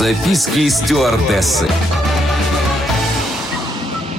Записки стюардессы.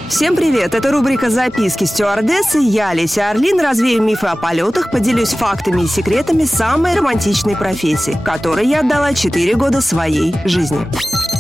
Всем привет! Это рубрика «Записки стюардессы». Я, Леся Орлин, развею мифы о полетах, поделюсь фактами и секретами самой романтичной профессии, которой я отдала 4 года своей жизни.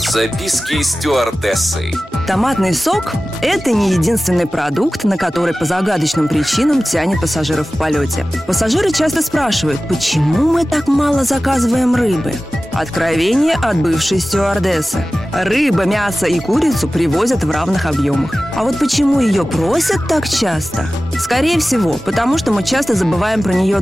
Записки стюардессы. Томатный сок – это не единственный продукт, на который по загадочным причинам тянет пассажиров в полете. Пассажиры часто спрашивают, почему мы так мало заказываем рыбы? Откровение от бывшей стюардессы. Рыба, мясо и курицу привозят в равных объемах. А вот почему ее просят так часто? Скорее всего, потому что мы часто забываем про нее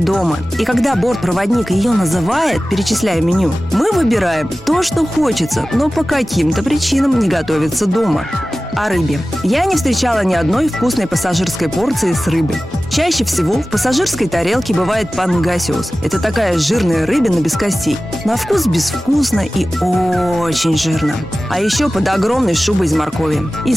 дома. И когда бортпроводник ее называет, перечисляя меню, мы выбираем то, что хочется, но по каким-то причинам не готовится дома. О рыбе. Я не встречала ни одной вкусной пассажирской порции с рыбой. Чаще всего в пассажирской тарелке бывает пангасиус. Это такая жирная рыбина без костей. На вкус безвкусно и очень жирно. А еще под огромной шубой из моркови. И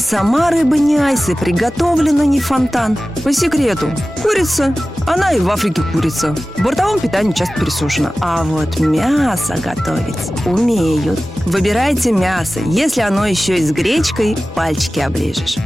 сама рыба не айсы, приготовлена не фонтан. По секрету, курица, она и в Африке курица. В бортовом питании часто пересушено. А вот мясо готовить умеют. Выбирайте мясо. Если оно еще и с гречкой, пальчики оближешь.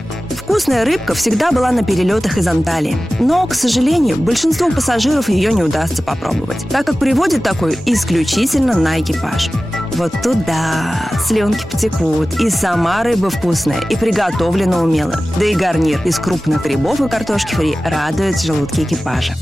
Вкусная рыбка всегда была на перелетах из Анталии. Но, к сожалению, большинству пассажиров ее не удастся попробовать, так как приводит такой исключительно на экипаж. Вот туда слюнки потекут. И сама рыба вкусная, и приготовлена умело. Да и гарнир из крупных грибов и картошки фри радует желудки экипажа.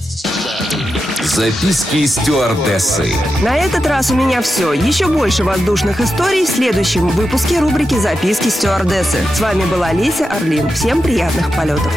Записки стюардессы. На этот раз у меня все. Еще больше воздушных историй в следующем выпуске рубрики «Записки стюардессы». С вами была Леся Орлин. Всем приятных полетов.